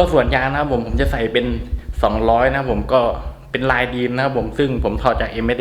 ก็ส่วนยางนะครับผมผมจะใส่เป็น 200 นะครับผมก็เป็นลายดีมนะครับผมซึ่งผมถอดจาก m อ x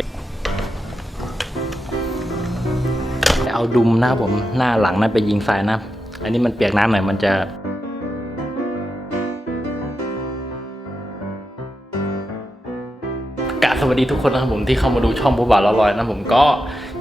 เอาดุมนะครับผมหน้าหลังนั้นไปยิงทรายนะ อันนี้มันเปียกน้ำหน่อยมันจะกาสวัสดีทุกคนนะครับผมที่เข้ามาดูช่องบูบาลลอยนะผมก็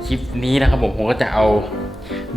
คลิปนี้นะครับผมผมก็จะเอา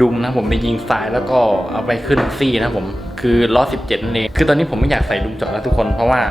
ดุมนะครับผมไปยิงทรายแล้วก็เอาไปขึ้นซี่นะครับผม คือล้อ 17 นั่นเอง คือตอนนี้ผมไม่อยากใส่ดุมจาะแล้วทุกคน เพราะว่า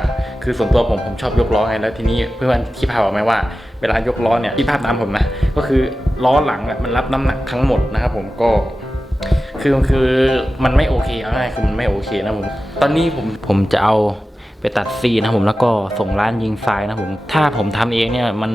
คือส่วนตัวผมผมชอบยกล้อไง แล้วทีนี้เพื่อนๆคิดภาพอกไหมว่าเวลายกล้อเนี่ยคิดภาพตามผมนะ ก็คือล้อหลังมันรับน้ำหนักทั้งหมดนะครับผมก็คือคือมันไม่โอเคเอาง่ายคือมันไม่โอเคนะผม ตอนนี้ผมผมจะเอาไปตัดซีนะผมแล้วก็ส่งร้านยิงทรายนะผม ถ้าผมทำเองเนี่ยมัน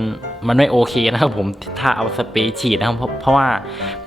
มันไม่โอเคนะครับผมถ้าเอาสเปรย์ฉีดนะครับเพราะเพราะว่า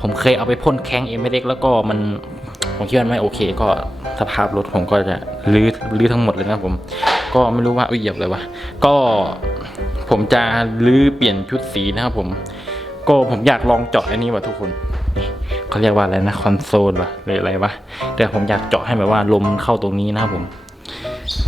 ผมเคยเอาไปพ่นแข้งเอ็มเด็กแล้วก็มัน ผมคิดว่ามันไม่โอเค ก็สภาพรถผมก็จะรื้อรื้อทั้งหมดเลยนะผม ก็ไม่รู้ว่าอุ้ยเหยียบเลยวะก็ผมจะรื้อเปลี่ยนชุดสีนะครับผม ก็ผมอยากลองเจาะอันนี้ว่ะทุกคนเขาเรียกว่าอะไรนะคอนโซลวะหรืออะไรวะแต่ผมอยากเจาะให้แบบว่าลมเข้าตรงนี้นะครับผม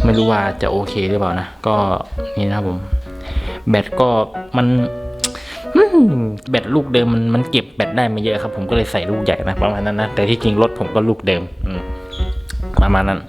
ไม่รู้ว่าจะโอเคหรือเปล่านะก็นี่นะครับผม แบตก็มัน แบตลูกเดิมมันมันเก็บแบตได้ไม่เยอะครับ ผมก็เลยใส่ลูกใหญ่นะประมาณนั้นนะแต่ที่จริงรถผมก็ลูกเดิมอประมาณนั้น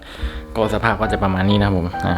ก็สภาพก็จะประมาณนี้นะผมอ่า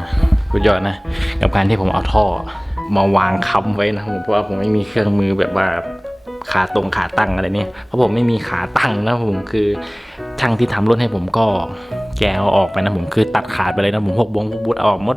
สุดยอดนะ กับการที่ผมเอาท่อมาวางค้ำไว้นะผมเพราะว่าผมไม่มีเครื่องมือแบบว่าขาตรงขาตั้งอะไรเนี่ยเพราะผมไม่มีขาตั้งนะผมคือช่างที่ทำรถให้ผมก็แกเอาออกไปนะผมคือตัดขาดไปเลยนะผมพวกบงพวกบูทเอาออกหมด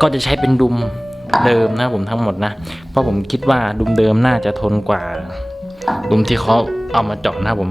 ก็จะใช้เป็นดุม เดิมนะผมทั้งหมดนะ เพราะผมคิดว่าดุมเดิมน่าจะทนกว่า ดุมที่เขาเอามาเจาะนะผม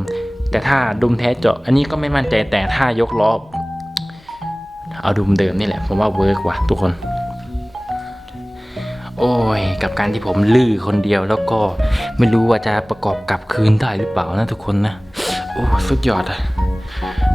แต่ถ้าดุมแท้เจาะ อันนี้ก็ไม่มั่นใจแต่ถ้ายกล้อเอาดุมเดิมนี่แหละผมว่าเวิร์กว่ะทุกคน โอ้ย กับการที่ผมลื้อคนเดียวแล้วก็ไม่รู้ว่าจะประกอบกลับคืนได้หรือเปล่านะทุกคนนะ โอ้สุดยอดอะ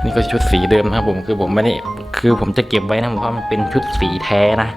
นี่ก็ชุดสีเดิมนะครับผมคือผมไม่ได้คือผมจะเก็บไว้นะผมเพราะมันเป็นชุดสีแท้นะ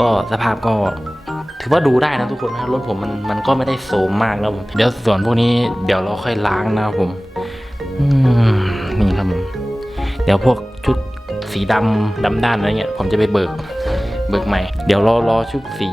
ก็สภาพก็ถือว่าดูได้นะทุกคนนะรถผมมันมันก็ไม่ได้โสมมากนะผมเดี๋ยวส่วนพวกนี้เดี๋ยวเราค่อยล้างนะครับผมอืมนี่ครับผมเดี๋ยวพวกชุดสีดำดำด้านอะไรเงี้ยผมจะไปเบิกเบิกใหม่ เดี๋ยวรอรอชุดสี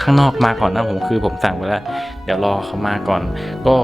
ข้างนอกมาก่อนนะผมคือผมสั่งไปแล้ว เดี๋ยวรอเขามาก่อน ก็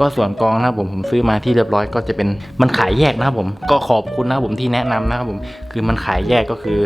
ก็ส่วนกองนะครับผมผมซื้อมาที่เรียบร้อยก็จะเป็นมันขายแยกนะครับผมก็ขอบคุณนะครับผมที่แนะนำนะครับผมคือมันขายแยกก็คือ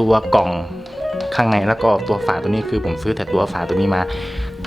ตัวกล่องข้างในแล้วก็ตัวฝาตัวนี้คือผมซื้อแต่ตัวฝาตัวนี้มา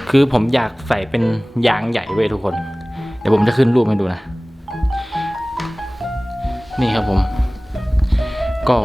คือผมอยากใส่เป็นยางใหญ่เว้ยทุกคน เดี๋ยวผมจะขึ้นรูปให้ดูนะ นี่ครับผม ก็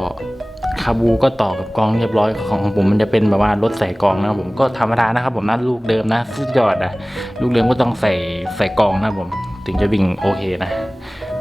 คาบูก็ต่อกับกองเรียบร้อยของผมมันจะเป็นแบบว่ารถใส่กองนะครับผมก็ธรรมดานะครับผมนะลูกเดิมนะสุดยอดอะลูกเดิมก็ต้องใส่ใส่กองนะผมถึงจะวิ่งโอเคนะ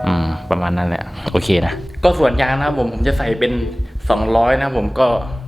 อืมประมาณนั้นแหละโอเคนะก็ส่วนยางนะครับผมผมจะใส่เป็น 200 นะผมก็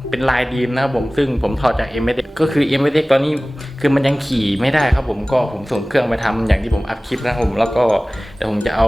เป็นลายดีมนะครับผมซึ่งผมถอดจาก m อ x ก็คือ m อ x ตอนนี้คือมันยังขี่ไม่ได้ครับผมก็ผมส่งเครื่องไปทำอย่างที่ผมอัพคลิปนะครับผมแล้วก็เดี๋ยวผมจะเอา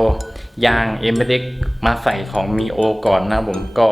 ยาง m อ x มาใส่ของ m ีโอก่อนนะครับผมก็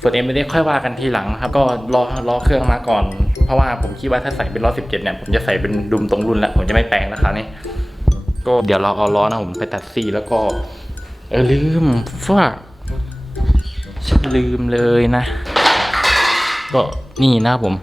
ส่วน m อ x ค่อยว่ากันทีหลังนะครับก็รอรอเครื่องมาก่อน เพราะว่าผมคิดว่าถ้าใส่เป็นล้อ17เนี่ยผมจะใส่เป็นดุมตรงรุ่นแล้วผมจะไม่แปลงแล้วคราวนี้ก็เดี๋ยวเราเอาล้อนะผมไปตัดซี่แล้วก็เออลืมฟ้า ฉันลืมเลยนะ ก็นี่นะครับผม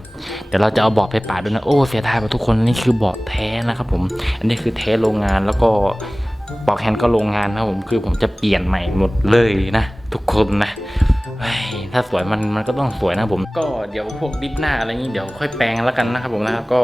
เดี๋ยวเราจะเอาบอร์ดไปปาดด้วยนะ โอ้เสียดายว่ะทุกคนนี่คือบอร์ดแท้นะครับผม อันนี้คือแท้โรงงานแล้วก็ปอกแฮนด์ก็โรงงานนะผมคือผมจะเปลี่ยนใหม่หมดเลยนะทุกคนนะถ้าสวยมันมันก็ต้องสวยนะผม ก็เดี๋ยวพวกดิฟหน้าอะไรนี้เดี๋ยวค่อยแปลงแล้วกันนะครับผมนะครับก็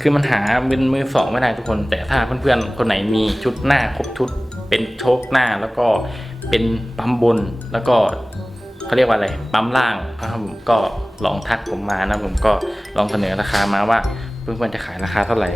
คือมันหาเป็นมือสองไม่ได้ทุกคน แต่ถ้าเพื่อนๆคนไหนมีชุดหน้าครบชุด เป็นโชคหน้าแล้วก็เป็นปั๊มบนแล้วก็เขาเรียกว่าอะไรปั๊มล่างครับผมก็ลองทักผมมานะผมก็ลองเสนอราคามาว่าเพื่อนๆจะขายราคาเท่าไหร่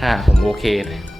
ถ้าผมโอเค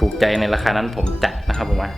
ถูกใจในราคานั้นผมจัดนะครับผมว่า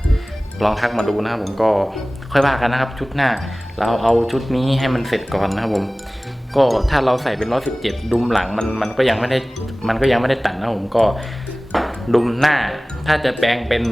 ลองทักมาดูนะครับผมก็ค่อยว่ากันนะครับ ชุดหน้า เราเอาชุดนี้ให้มันเสร็จก่อนนะครับผมก็ถ้าเราใส่เป็นร้อยสิบเจ็ดดุมหลังมันมันก็ยังไม่ได้มันก็ยังไม่ได้ตัดนะผมก็ดุมหน้า ถ้าจะแปลงเป็น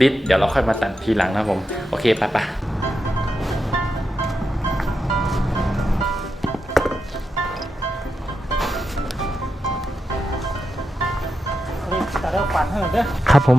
ดิสเดี๋ยวเราค่อยมาตัดทีหลังนะผมโอเคปะปะตัดแล้วปัดให้หน่อยเด้อครับผม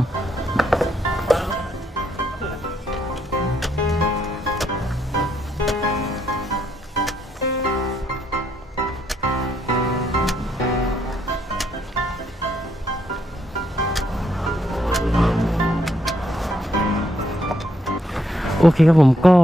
อเคครับผมก็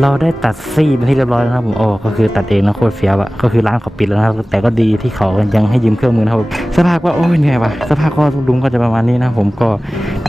เราได้ตัดซี่เป็นที่เรียบร้อยแล้วนะครับผมโอ้ก็คือตัดเองนะโคตรเฟียวอะก็คือร้านเขาปิดแล้วนะครับแต่ก็ดีที่เขายังให้ยืมเครื่องมือนะครับสภาพก็โอ้ยเหนื่อยว่ะสภาพก็ลุงก็จะประมาณนี้นะผมก็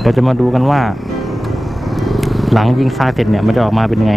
เราจะมาดูกันว่า หลังยิงทรายเสร็จเนี่ยมันจะออกมาเป็นไง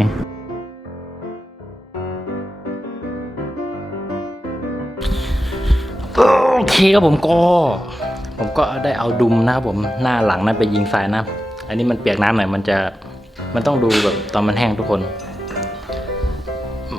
โอเคครับผมก็ ผมก็ได้เอาดุมนะครับผมหน้าหลังนั้นไปยิงทรายนะ อันนี้มันเปียกน้ำหน่อยมันจะ มันต้องดูแบบตอนมันแห้งทุกคน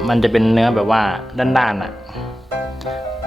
มันจะเป็นเนื้อแบบว่าด้านๆอะ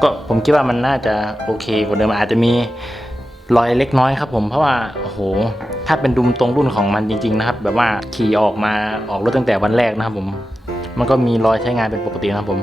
ก็ผมคิดว่ามันน่าจะโอเคกว่าเดิมอาจจะมีรอยเล็กน้อยครับ ผมเพราะว่าโอ้โห ถ้าเป็นดุมตรงรุ่นของมันจริง ๆ นะครับ แบบว่าขี่ออกมาออกรถตั้งแต่วันแรกนะครับผม มันก็มีรอยใช้งานเป็นปกตินะครับผม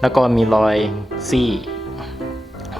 แล้วก็มีรอยซี่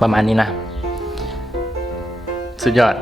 ประมาณนี้นะ สุดยอด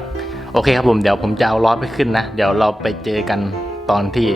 โอเคครับผมเดี๋ยวผมจะเอาล้อไปขึ้นนะ เดี๋ยวเราไปเจอกัน ตอนที่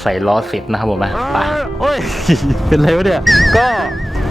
ใส่ล้อเสร็จนะครับผมนะไปโอ้ย เป็นไรวะเนี่ย ก็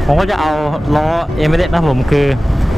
ผมก็จะเอาล้อเอเมเดนะผมคือ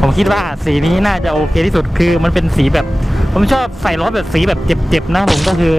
ผมคิดว่าสีนี้น่าจะโอเคที่สุดคือมันเป็นสีแบบ ผมชอบใส่ล้อแบบสีแบบเจ็บๆนะผมก็คือ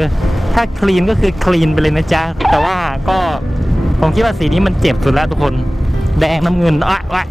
ถ้าคลีนก็คือคลีนไปเลยนะจ๊ะแต่ว่าก็ผมคิดว่าสีนี้มันเจ็บสุดแล้วทุกคน แดงน้ำเงินอะวะ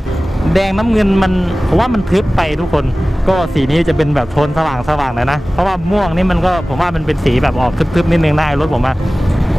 แดงน้ำเงินมันผมว่ามันทึบไปทุกคน ก็สีนี้จะเป็นแบบโทนสว่างสว่างหน่อยนะ เพราะว่าม่วงนี่มันก็ผมว่ามันเป็นสีแบบออกทึบๆนิดนึงได้รถผมอะ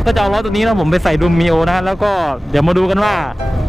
ก็จะเอาล้อตัวนี้นะผมไปใส่ดุมมีโอนะแล้วก็เดี๋ยวมาดูกันว่า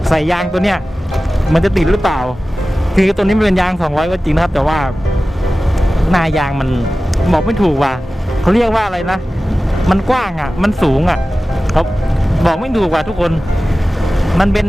ใส่ยางตัวเนี้ยมันจะติดหรือเปล่า คือตัวนี้มันเป็นยาง 200 ก็จริงนะครับ แต่ว่าหน้ายางมันบอกไม่ถูกว่ะเขาเรียกว่าอะไรนะ มันกว้างอะ มันสูงอะเขาบอกไม่ถูกว่ะทุกคน มันเป็น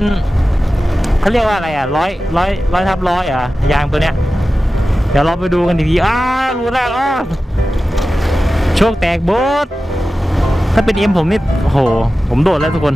เขาเรียกว่าอะไรอะร้อยร้อยร้อยทับร้อยอะยางตัวเนี้ย เดี๋ยวเราไปดูกันดีๆอ้ารู้แล้วอ้าโชคแตกโบดถ้าเป็นเอ็มผมนี่โอ้โห ผมโดดแล้วทุกคน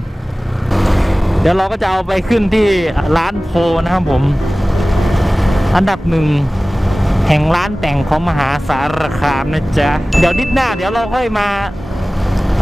เดี๋ยวเราก็จะเอาไปขึ้นที่ร้านโพนะครับผม อันดับหนึ่งแห่งร้านแต่งของมหาสารคามนะจ๊ะ เดี๋ยวนิดหน้า เดี๋ยวเราค่อยมา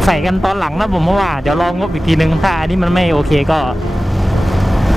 ใส่กันตอนหลังนะผมเพราะว่าเดี๋ยวลองงบอีกทีนึงถ้าอันนี้มันไม่โอเคก็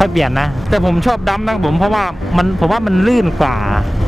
ค่อยเปลี่ยนนะ แต่ผมชอบดัมนะผมเพราะว่ามันผมว่ามันลื่นกว่า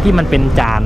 ที่มันเป็นจาน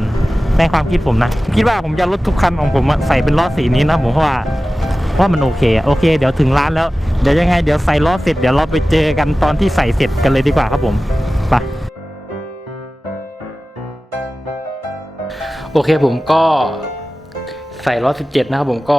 ในความคิดผมนะ คิดว่าผมจะลดทุกคันของผมใส่เป็นล้อสีนี้นะผมเพราะว่าว่ามันโอเคโอเค เดี๋ยวถึงร้านแล้วเดี๋ยวยังไงเดี๋ยวใส่ล้อเสร็จเดี๋ยวเราไปเจอกันตอนที่ใส่เสร็จกันเลยดีกว่าครับผมไปโอเคผมก็ใส่ล้อ17 นะครับผมก็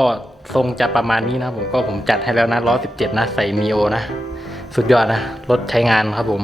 ทรงจะประมาณนี้นะครับผมก็ผมจัดให้แล้วนะล้อ17 นะ ใส่มีโอนะ สุดยอดนะ รถใช้งานครับผม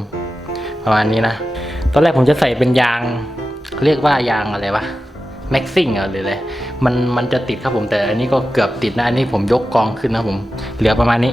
ประมาณนี้นะ ตอนแรกผมจะใส่เป็นยาง เรียกว่ายางอะไรวะแม็กซิ่งเหรอหรืออะไรมันมันจะติดครับผมแต่อันนี้ก็เกือบติดนะ อันนี้ผมยกกองขึ้นนะผม เหลือประมาณนี้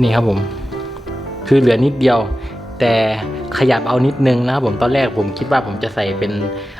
นี่ครับผม คือเหลือนิดเดียว แต่ขยับเอานิดนึงนะครับผมตอนแรกผมคิดว่าผมจะใส่เป็น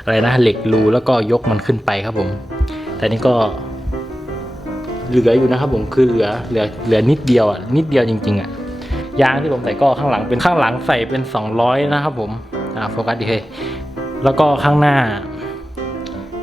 อะไรนะเหล็กรูแล้วก็ยกมันขึ้นไปครับผม แต่นี่ก็ เหลืออยู่นะครับผมคือเหลือเหลือเหลือนิดเดียวอะนิดเดียวจริง ๆอะยางที่ผมใส่ก็ข้างหลังเป็นข้างหลังใส่เป็น 200 นะครับผมอ่าโฟกัสดีเลยแล้วก็ข้างหน้า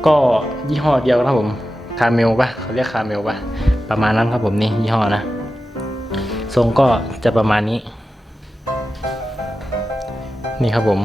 ก็ยี่ห้อเดียวนะครับผมคาเมลปะเขาเรียกคาเมลปะประมาณนั้นครับผมนี่ยี่ห้อนะทรงก็จะประมาณนี้ นี่ครับผม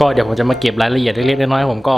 ก็เดี๋ยวผมจะมาเก็บรายละเอียดเล็กๆน้อยๆผมก็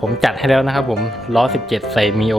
ผมจัดให้แล้วนะครับผมล้อ 17 ใส่มีโอ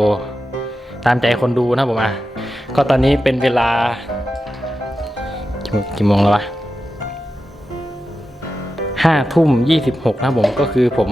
ตามใจคนดูนะผมอะก็ตอนนี้เป็นเวลากี่โมงแล้ววะห้าทุ่มยี่สิบหกนะผมก็คือผม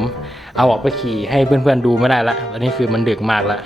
เอาออกไปขี่ให้เพื่อนๆดูไม่ได้ละอันนี้คือมันดึกมากละ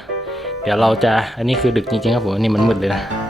เดี๋ยวเราจะอันนี้คือดึกจริงๆครับผมอันนี่มันมืดเลยนะ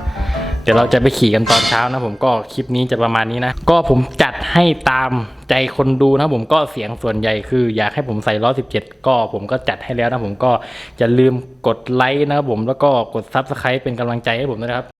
เดี๋ยวเราจะไปขี่กันตอนเช้านะผมก็คลิปนี้จะประมาณนี้นะ ก็ผมจัดให้ตามใจคนดูนะผมก็เสียงส่วนใหญ่คือ อยากให้ผมใส่ล้อสิบเจ็ดก็ผมก็จัดให้แล้วนะผมก็จะลืมกดไลค์นะผมแล้วก็กดซับสไครป์เป็นกำลังใจให้ผมนะครับ